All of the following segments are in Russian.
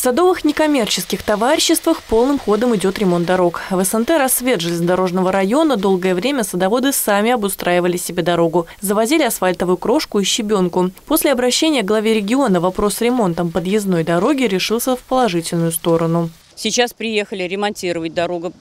В садовых некоммерческих товариществах полным ходом идет ремонт дорог. В СНТ «Рассвет» железнодорожного района долгое время садоводы сами обустраивали себе дорогу. Завозили асфальтовую крошку и щебенку. После обращения к главе региона вопрос с ремонтом подъездной дороги решился в положительную сторону. Сейчас приехали ремонтировать дорогу.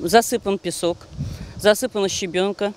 Засыпан песок, засыпана щебенка.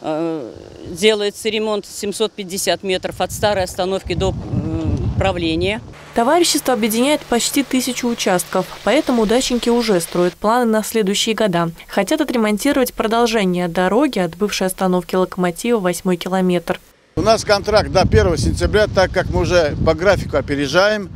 Э, Делается ремонт 750 метров от старой остановки до э, правления. Товарищество объединяет почти тысячу участков, поэтому дачники уже строят планы на следующие года. Хотят отремонтировать продолжение дороги от бывшей остановки локомотива 8 километр. У нас контракт до 1 сентября, так как мы уже по графику опережаем.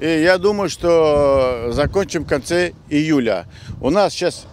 И я думаю, что закончим в конце июля. У нас сейчас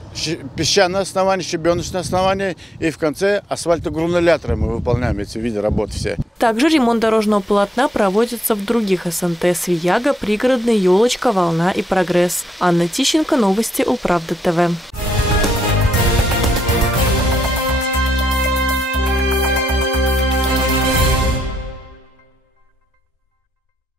песчаное основание, щебеночное основание. И в конце асфальтогрануляторы мы выполняем эти виды работ все. Также ремонт дорожного полотна проводится в других СНТ «Свияга», «Пригородный», «Елочка», «Волна» и «Прогресс». Анна Тищенко, новости Управда ТВ.